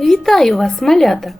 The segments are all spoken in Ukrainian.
Вітаю вас, малята!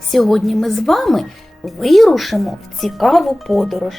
Сьогодні ми з вами вирушимо в цікаву подорож.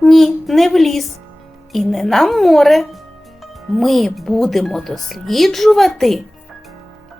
Ні, не в ліс і не на море. Ми будемо досліджувати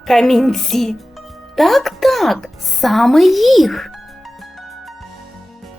камінці. Так, так, саме їх.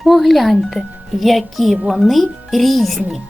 Погляньте, які вони різні.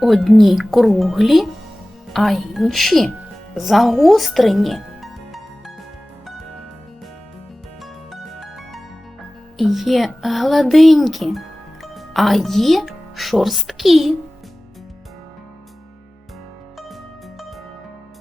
Одні круглі, а інші загострені. Є гладенькі, а є шорсткі.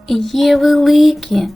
Є великі,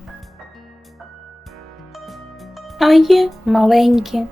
а є маленькі.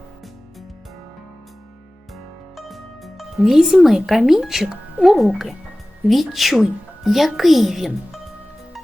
Візьми камінчик у руки. Відчуй, який він.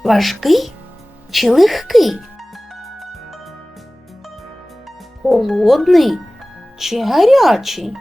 Важкий чи легкий? Холодний чи гарячий?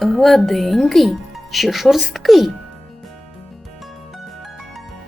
Гладенький чи шорсткий?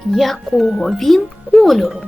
Якого він кольору?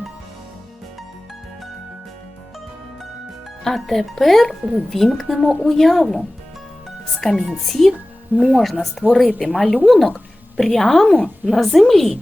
А тепер увімкнемо уяву. З камінців можна створити малюнок прямо на землі.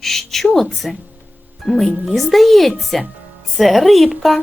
Що це? Мені здається, це рибка.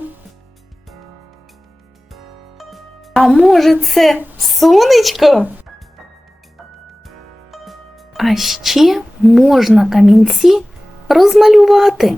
А може це сонечко? А ще можна камінці розмалювати.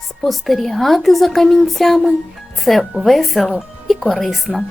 Спостерігати за камінцями це весело і корисно.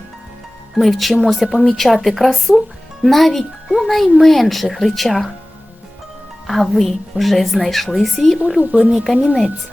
Ми вчимося помічати красу навіть у найменших речах. А ви вже знайшли свій улюблений камінець.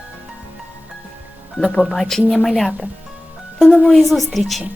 До побачення, малята. До нової зустрічі!